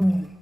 Mm-hmm.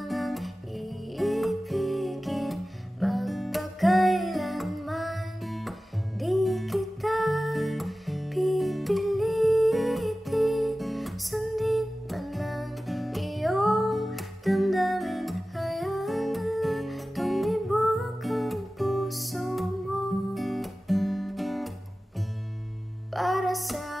Para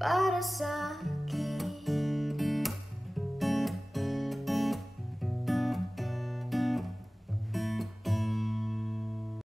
para sa akin.